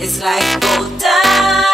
It's like gold dust.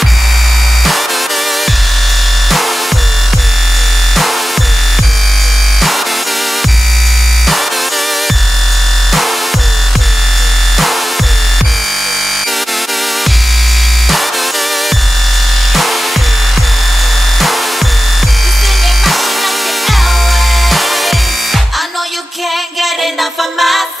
Enough of my